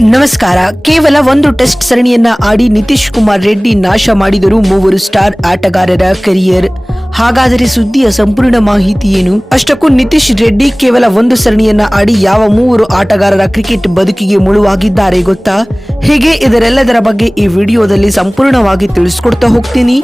ನಮಸ್ಕಾರ. ಕೇವಲ ಒಂದು ಟೆಸ್ಟ್ ಸರಣಿಯನ್ನ ಆಡಿ ನಿತೀಶ್ ಕುಮಾರ್ ರೆಡ್ಡಿ ನಾಶ ಮಾಡಿದರು ಮೂವರು ಸ್ಟಾರ್ ಆಟಗಾರರ ಕರಿಯರ್. ಹಾಗಾದರೆ ಸುದ್ದಿಯ ಸಂಪೂರ್ಣ ಮಾಹಿತಿ ಏನು? ಅಷ್ಟಕ್ಕೂ ನಿತೀಶ್ ರೆಡ್ಡಿ ಕೇವಲ ಒಂದು ಸರಣಿಯನ್ನ ಆಡಿ ಯಾವ ಮೂವರು ಆಟಗಾರರ ಕ್ರಿಕೆಟ್ ಬದುಕಿಗೆ ಮುಳುವಾಗಿದ್ದಾರೆ ಗೊತ್ತಾ? ಹೀಗೆ ಇದರೆಲ್ಲದರ ಬಗ್ಗೆ ಈ ವಿಡಿಯೋದಲ್ಲಿ ಸಂಪೂರ್ಣವಾಗಿ ತಿಳಿಸ್ಕೊಡ್ತಾ ಹೋಗ್ತೀನಿ.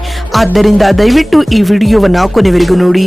ಆದ್ದರಿಂದ ದಯವಿಟ್ಟು ಈ ವಿಡಿಯೋವನ್ನ ಕೊನೆವರೆಗೂ ನೋಡಿ.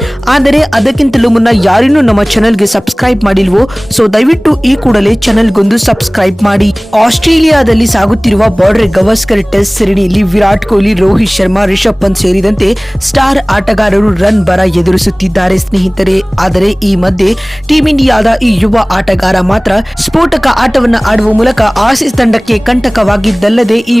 ಆದರೆ ಅದಕ್ಕಿಂತಲೂ ಮುನ್ನ ಯಾರಿನ್ನೂ ನಮ್ಮ ಚಾನೆಲ್ಗೆ ಸಬ್ಸ್ಕ್ರೈಬ್ ಮಾಡಿಲ್ವೋ, ಸೊ ದಯವಿಟ್ಟು ಈ ಕೂಡಲೇ ಚಾನೆಲ್ಗೊಂದು ಸಬ್ಸ್ಕ್ರೈಬ್ ಮಾಡಿ. ಆಸ್ಟ್ರೇಲಿಯಾದಲ್ಲಿ ಸಾಗುತ್ತಿರುವ ಬಾರ್ಡರ್ ಗವಾಸ್ಕರ್ ಟೆಸ್ಟ್ ಸರಣಿಯಲ್ಲಿ ವಿರಾಟ್ ಕೊಹ್ಲಿ, ರೋಹಿತ್ ಶರ್ಮಾ, ರಿಷಬ್ ಪಂತ್ ಸೇರಿದಂತೆ ಸ್ಟಾರ್ ಆಟಗಾರರು ರನ್ ಬರ ಎದುರಿಸುತ್ತಿದ್ದಾರೆ ಸ್ನೇಹಿತರೆ. ಆದರೆ ಈ ಮಧ್ಯೆ ಟೀಂ ಇಂಡಿಯಾದ ಈ ಯುವ ಆಟಗಾರ ಮಾತ್ರ ಸ್ಫೋಟಕ ಆಟವನ್ನು ಆಡುವ ಮೂಲಕ ಆಸೀಸ್ ತಂಡಕ್ಕೆ ಕಂಟಕವಾಗಿದ್ದಲ್ಲದೆ ಈ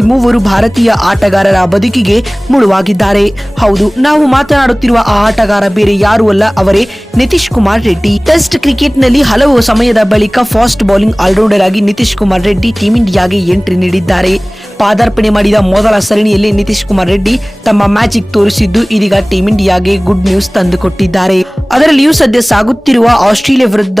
ಮೂವರು ಭಾರತೀಯ ಆಟಗಾರರ ಬದುಕಿಗೆ ಮುಳುವಾಗಿದ್ದಾರೆ. ಹೌದು, ನಾವು ಮಾತನಾಡುತ್ತಿರುವ ಆ ಆಟಗಾರ ಬೇರೆ ಯಾರೂ ಅಲ್ಲ, ಅವರೇ ನಿತೀಶ್ ಕುಮಾರ್ ರೆಡ್ಡಿ. ಟೆಸ್ಟ್ ಕ್ರಿಕೆಟ್ನಲ್ಲಿ ಹಲವು ಸಮಯದ ಬಳಿಕ ಫಾಸ್ಟ್ ಬೌಲಿಂಗ್ ಆಲ್ರೌಂಡರ್ ಆಗಿ ನಿತೀಶ್ ಕುಮಾರ್ ರೆಡ್ಡಿ ಟೀಮ್ ಇಂಡಿಯಾಗೆ ಎಂಟ್ರಿ ನೀಡಿದ್ದಾರೆ. ಪಾದಾರ್ಪಣೆ ಮಾಡಿದ ಮೊದಲ ಸರಣಿಯಲ್ಲಿ ನಿತೀಶ್ ಕುಮಾರ್ ರೆಡ್ಡಿ ತಮ್ಮ ಮ್ಯಾಜಿಕ್ ತೋರಿಸಿದ್ದು ಇದೀಗ ಟೀಮ್ ಇಂಡಿಯಾಗೆ ಗುಡ್ ನ್ಯೂಸ್ ತಂದುಕೊಟ್ಟಿದ್ದಾರೆ. ಅದರಲ್ಲಿಯೂ ಸದ್ಯ ಸಾಗುತ್ತಿರುವ ಆಸ್ಟ್ರೇಲಿಯಾ ವಿರುದ್ಧ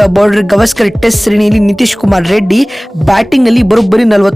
ಬಾರ್ಡರ್ ಗವಸ್ಕರ್ ಟೆಸ್ಟ್ ಸರಣಿಯಲ್ಲಿ ನಿತೀಶ್ ಕುಮಾರ್ ರೆಡ್ಡಿ ಬ್ಯಾಟಿಂಗ್ನಲ್ಲಿ ಬರೋಬ್ಬರಿ ನಲವತ್ತೊಂಬತ್ತರ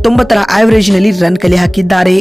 ಆವರೇಜ್ನಲ್ಲಿ ರನ್ ಕಲೆ ಹಾಕಿದ್ದಾರೆ.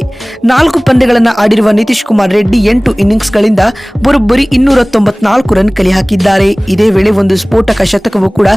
ನಾಲ್ಕು ಪಂದ್ಯಗಳನ್ನು ಆಡಿರುವ ನಿತೀಶ್ ಕುಮಾರ್ ರೆಡ್ಡಿ ಎಂಟು ಇನ್ನಿಂಗ್ಸ್ ಗಳಿಂದ ಬರೋಬ್ಬರಿ ಇನ್ನೂರ ತೊಂಬತ್ನಾಲ್ಕು ರನ್ ಕಲೆ ಹಾಕಿದ್ದಾರೆ. ಇದೇ ವೇಳೆ ಒಂದು ಸ್ಫೋಟಕ ಶತಕವೂ ಕೂಡ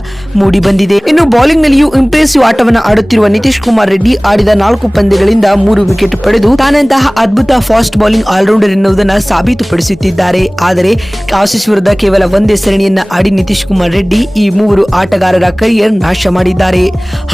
ಮೂಡಿ ಬಂದಿದೆ. ಇನ್ನು ಬೌಲಿಂಗ್ ನಲ್ಲಿಯೂ ಇಂಪ್ರೆಸಿವ್ ಆಟವನ್ನು ಆಡುತ್ತಿರುವ ನಿತೀಶ್ ಕುಮಾರ್ ರೆಡ್ಡಿ ಆಡಿದ ನಾಲ್ಕು ಪಂದ್ಯಗಳಿಂದ ಮೂರು ವಿಕೆಟ್ ಪಡೆದು ತಾನಂತಹ ಅದ್ಭುತ ಫಾಸ್ಟ್ ಬೌಲಿಂಗ್ ಆಲ್ರೌಂಡರ್ ಎನ್ನುವುದನ್ನು ಸಾಬೀತುಪಡಿಸುತ್ತಿದ್ದಾರೆ. ಆದರೆ ಆಸಿಸ್ ವಿರುದ್ಧ ಕೇವಲ ಒಂದೇ ಸರಣಿಯನ್ನ ಆಡಿ ನಿತೀಶ್ ಕುಮಾರ್ ರೆಡ್ಡಿ ಈ ಮೂವರು ಆಟಗಾರರ ಕರಿಯರ್ ನಾಶ ಮಾಡಿದ್ದಾರೆ.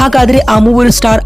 ಹಾಗಾದರೆ ಆ ಮೂವರು ಸ್ಟಾರ್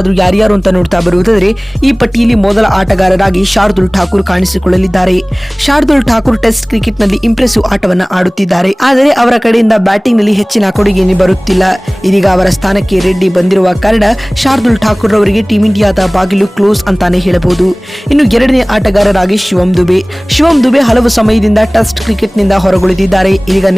ಆಟಗಾರರಾದ್ರು ಯಾರ್ಯಾರು ಅಂತ ನೋಡ್ತಾ ಬರುವುದಾದ್ರೆ, ಈ ಪಟ್ಟಿಯಲ್ಲಿ ಮೊದಲ ಆಟಗಾರರಾಗಿ ಶಾರ್ದುಲ್ ಠಾಕೂರ್ ಕಾಣಿಸಿಕೊಳ್ಳಲಿದ್ದಾರೆ. ಶಾರ್ದುಲ್ ಠಾಕೂರ್ ಟೆಸ್ಟ್ ಕ್ರಿಕೆಟ್ನಲ್ಲಿ ಇಂಪ್ರೆಸಿವ್ ಆಟವನ್ನ ಆಡುತ್ತಿದ್ದಾರೆ. ಆದರೆ ಅವರ ಕಡೆಯಿಂದ ಬ್ಯಾಟಿಂಗ್ನಲ್ಲಿ ಹೆಚ್ಚಿನ ಕೊಡುಗೆ ಬರುತ್ತಿಲ್ಲ. ಇದೀಗ ಅವರ ಸ್ಥಾನಕ್ಕೆ ರೆಡ್ಡಿ ಬಂದಿರುವ ಕಾರಣ ಶಾರ್ದುಲ್ ಠಾಕೂರ್ ಅವರಿಗೆ ಟೀಂ ಇಂಡಿಯಾದ ಬಾಗಿಲು ಕ್ಲೋಸ್ ಅಂತಾನೆ ಹೇಳಬಹುದು. ಇನ್ನು ಎರಡನೇ ಆಟಗಾರರಾಗಿ ಶಿವಂ ದುಬೆ. ಶಿವಂ ದುಬೆ ಹಲವು ಸಮಯದಿಂದ ಟೆಸ್ಟ್ ಕ್ರಿಕೆಟ್ನಿಂದ ಹೊರಗುಳಿದಿದ್ದಾರೆ. ಇದೀಗ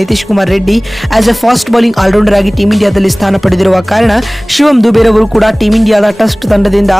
Nitish Kumar Reddy as a fast bowling all rounder ಆಗಿ ಟೀಮ್ ಇಂಡಿಯಾದಲ್ಲಿ ಸ್ಥಾನ ಪಡೆದಿರುವ ಕಾರಣ ಶಿವಂ ದುಬೆರವರು ಕೂಡ ಟೀಂ ಇಂಡಿಯಾದ ಟೆಸ್ಟ್ ತಂಡದಿಂದ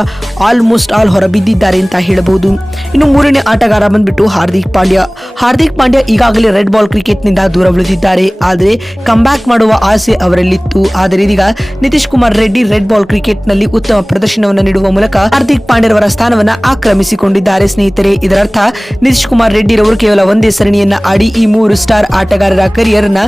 ಆಲ್ಮೋಸ್ಟ್ ಆಲ್ ಹೊರಬಿದ್ದಿದ್ದಾರೆ ಅಂತ ಹೇಳಬಹುದು. ಇನ್ನು ಮೂರನೇ ಆಟಗಾರ ಬಂದ್ಬಿಟ್ಟು ಹಾರ್ದಿಕ್ ಪಾಂಡ್ಯ. ಹಾರ್ದಿಕ್ ಪಾಂಡ್ಯ ಈಗಾಗಲೇ ರೆಡ್ ಬಾಲ್ ಕ್ರಿಕೆಟ್ನಿಂದ ದೂರ ಉಳಿದಿದ್ದಾರೆ. ಆದರೆ ಕಂಬ್ಯಾಕ್ ಮಾಡುವ ಆಸೆ ಅವರಲ್ಲಿತ್ತು. ಆದರೆ ಇದೀಗ ನಿತೀಶ್ ಕುಮಾರ್ ರೆಡ್ಡಿ ರೆಡ್ ಬಾಲ್ ಕ್ರಿಕೆಟ್ನಲ್ಲಿ ಉತ್ತಮ ಪ್ರದರ್ಶನವನ್ನು ನೀಡುವ ಮೂಲಕ ಹಾರ್ದಿಕ್ ಪಾಂಡ್ಯರವರ ಸ್ಥಾನವನ್ನ ಆಕ್ರಮಿಸಿಕೊಂಡಿದ್ದಾರೆ ಸ್ನೇಹಿತರೆ. ಇದರರ್ಥ ನಿತೀಶ್ ಕುಮಾರ್ ರೆಡ್ಡಿ ರವರು ಕೇವಲ ಒಂದೇ ಸರಣಿಯನ್ನ ಆಡಿ ಈ ಮೂರು ಸ್ಟಾರ್ ಆಟಗಾರರ ಕರಿಯರ್ನ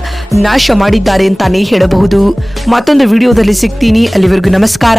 ನಾಶ ಮಾಡಿದ್ದಾರೆ ಅಂತಾನೆ ಹೇಳಬಹುದು. ಮತ್ತೊಂದು ವಿಡಿಯೋದಲ್ಲಿ ಸಿಗ್ತೀನಿ. ಅಲ್ಲಿವರೆಗೂ ನಮಸ್ಕಾರ.